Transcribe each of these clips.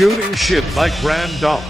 Shooting shit like Grand Dollar.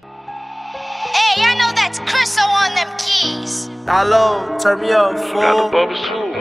Hey, I know that's Chriso on them keys. Hello, turn me up, Got the bubbles too.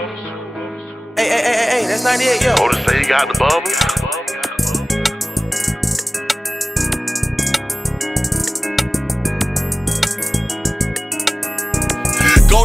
Hey, hey, hey, hey, hey, that's 98, yo. Oh, Otis say he got the bubbles.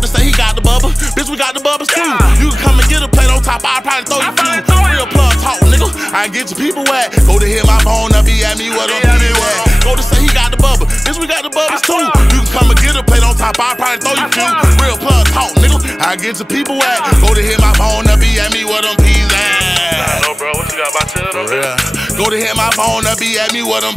Golden say he got the bubble. Bitch, we got the bubbles too. You can come and get a plate on top, I'll probably throw you few. Real plug talk, nigga. I get your people wet. Go to hit my phone, up, he at me what I'm be Go to say he got the bubble. Bitch, we got the bubbles too. You can come and get a plate on top, I'll probably throw you few. Real plug talk, nigga. I get your people wet. Go to hit my phone, up, he at me what I'm peas at. No, bro, what you got about 10 of them? Yeah. Go to hit my phone, up, he at me what I'm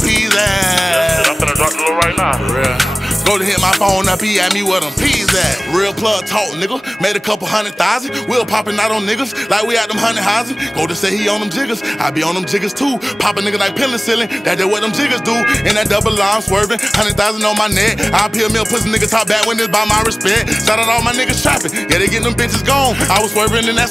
peas at. Shit, I'm finna drop the low right now. Yeah. Go to hit my phone up, he at me where them peas at. Real plug talk, nigga. Made a couple hundred thousand. We'll popping out on niggas like we at them hundred houses. Go to say he on them jiggers. I be on them jiggers too. Pop a nigga like penicillin. That they what them jiggers do. In that double line swerving. Hundred thousand on my neck. I peel me a pussy nigga top back when it's by my respect. Shout out all my niggas trapping. Yeah, they getting them bitches gone. I was swerving in that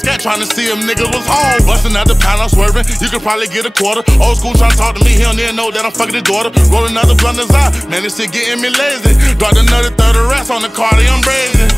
scat trying to see if niggas was home. Busting out the pound, I'm swerving. You could probably get a quarter. Old school trying to talk to me. He don't even know that I'm fucking his daughter. Roll another blunt as ah. I. Man, this shit getting me lazy. Dropped another 30 rats on the car, they I'm.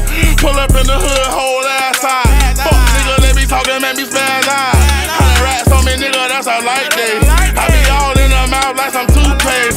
Pull up in the hood, whole ass side. Fuck nigga, they be talking, make me spaz out. Hundred rats on me, nigga, that's a light day. I be all in the mouth like some toothpaste.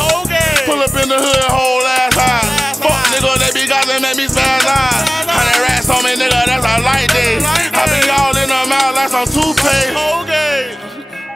Pull up in the hood, whole ass side. Fuck nigga, they be gossiping, make me spaz out. Hundred rats on me, nigga, that's a light day. I be all in the mouth like some toothpaste.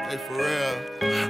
Hey, for real.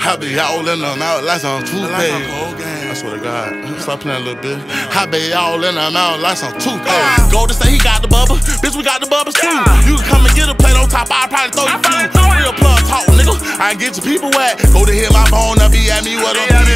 I be all in the mouth like some toothpaste. I swear to God. Stop playing a little bit. I be all in the mouth like some toothpaste. Go to say he got the bubble. Bitch, we got the bubbles too. You can come and get a plate on top. I'll probably throw you few. Real plug talk, nigga. I get your people wet. Go to hit my phone up. He at me what I'm at.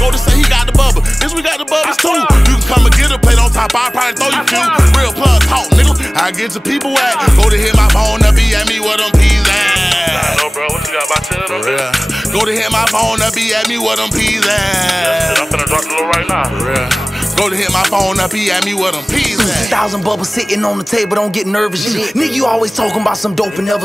Go to say he got the bubble. Bitch, we got the bubbles too. You can come and get a plate on top. I'll probably throw you few. Real plug talk, nigga. I get your people wet. Go to hit my phone up. He at me what I'm peas at. No, bro, what you got about 10 of them? Yeah. Go to hit my phone up, be at me where them peas Shit, at. I'm finna drop the low right now. Yeah. Go to hit my phone up, he at me where them peas at. Thousand bubbles sitting on the table, don't get nervous shit. Nigga, you always talking about some dope and never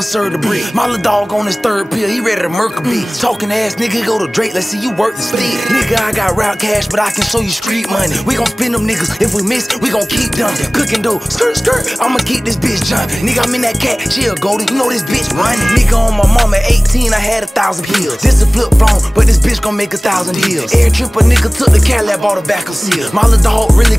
served a brick. My little dog on his third pill, he ready to murk a mm. bitch. Talking ass nigga, go to Drake, let's see you work the stick. Nigga, I got rap cash, but I can show you street money. We gon' spend them niggas, if we miss, we gon' keep them. Cooking dough, skirt, skirt, I'ma keep this bitch jumping. Nigga, I'm in that cat, she a golden, you know this bitch running. Nigga, on my mama, 18, I had a thousand pills. This a flip phone, but this bitch gon' make a thousand deals. Air trip, a nigga took the Cadillac, bought a back of seal. My little dog really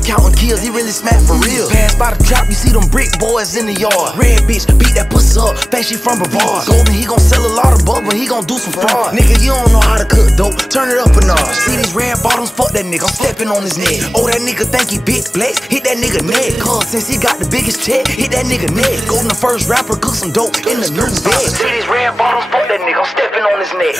counting kills, he really smacked for real. Pass by the trap, you see them brick boys in the yard. Red bitch, beat that pussy up, think she from Brevard. Golden, he gon' sell a lot of bubble, he gon' do some fraud. Nigga, you don't know how to cook dope, turn it up a notch. See these red bottoms, fuck that nigga, I'm stepping on his neck. Oh, that nigga think he big flex, hit that nigga neck. Cause since he got the biggest check, hit that nigga neck. Golden, the first rapper, cook some dope in the new bed. See these red bottoms, fuck that nigga, I'm stepping on his neck.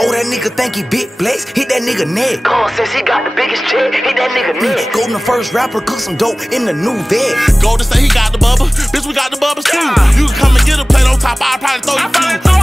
Oh, that nigga think he big flex, hit that nigga neck. Cause since he got the biggest check, hit that nigga neck. Golden, the first rapper, cook some dope in the new vet. Go to say he got the bubble. Bitch, we got the bubbles too. You can come and get a plate on top. I'll probably throw you few.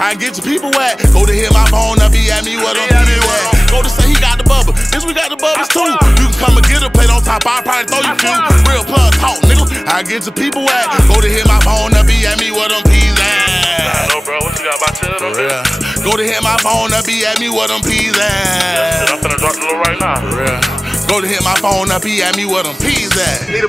I get your people wet. Go to hit my phone up. be at me what I'm at. Go to say he got the bubble. Bitch, we got the bubbles too. You can come and get a plate on top. I'll probably throw you few. Real plug talk, nigga. I get your people wet. Go to hit my phone up. be at me what I'm peas at. No, bro, what you got about 10 of them? Go to hit my phone up. be at me what I'm peas at. Shit, I'm finna drop the low right now. Yeah. Go to hit my phone up. He at me what them peas at. Need a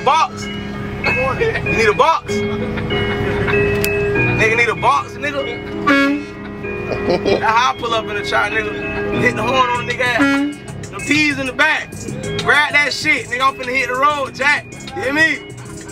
box? You need a box? Nigga need a box, nigga? That's I pull up in a trap, nigga. Hit the horn on the nigga ass. The peas in the back. Grab that shit, nigga. I'm finna hit the road, Jack. You hear me?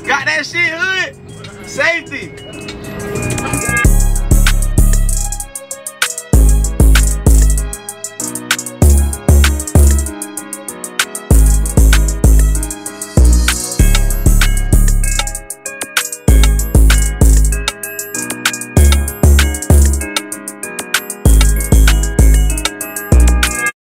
Got that shit, hood? Safety.